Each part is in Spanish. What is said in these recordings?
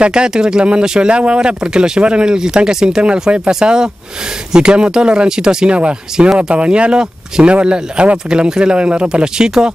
Acá estoy reclamando yo el agua ahora porque lo llevaron en el tanque interno el jueves pasado y quedamos todos los ranchitos sin agua, sin agua para bañarlo, sin agua, agua porque las mujeres lavan la ropa a los chicos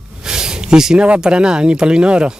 y sin agua para nada, ni para el inodoro.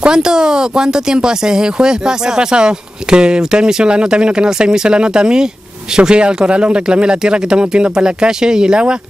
¿Cuánto, ¿Cuánto tiempo hace desde el jueves pasado? El jueves pasado, que usted me hizo la nota, vino Canal 6 me hizo la nota a mí, yo fui al corralón, reclamé la tierra que estamos pidiendo para la calle y el agua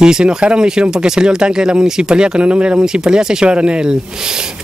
y se enojaron, me dijeron porque salió el tanque de la municipalidad con el nombre de la municipalidad, se llevaron el...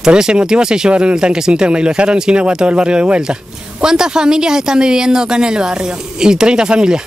Por ese motivo se llevaron el tanque interno y lo dejaron sin agua todo el barrio de vuelta. ¿Cuántas familias están viviendo acá en el barrio? Y 30 familias.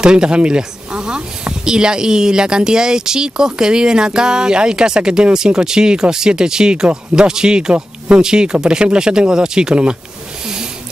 30, familias. Ajá. ¿Y la, ¿Y la cantidad de chicos que viven acá? Y hay casas que tienen cinco chicos, siete chicos, dos chicos, un chico. Por ejemplo, yo tengo dos chicos nomás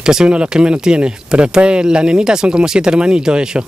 que soy uno de los que menos tiene. Pero después las nenitas son como siete hermanitos ellos.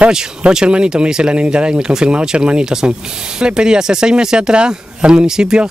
Ocho, ocho hermanitos me dice la nenita ahí, me confirma, ocho hermanitos son. Le pedí hace seis meses atrás al municipio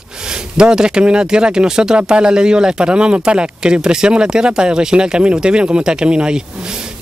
dos o tres camiones de tierra que nosotros a Pala le digo, la desparramamos a Pala, que precisamos la tierra para rellenar el camino. Ustedes vieron cómo está el camino ahí.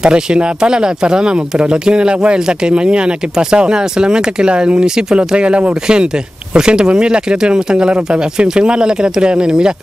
Para rellenar a Pala la desparramamos, pero lo tienen a la vuelta, que mañana, que pasado. Nada, solamente que el municipio lo traiga el agua urgente. Urgente, pues mira las criaturas no me están con la ropa. Firmarlo a la criatura de nene, mira.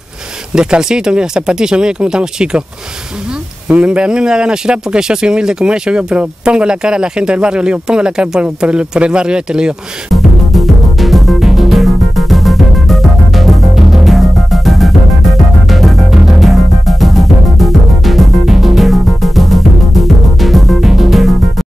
Descalcito, mira, zapatillas, mira cómo estamos chicos. A mí me da ganas de llorar porque yo soy humilde como ellos, pero pongo la cara a la gente del barrio, le digo, pongo la cara por, el, por el barrio este, le digo.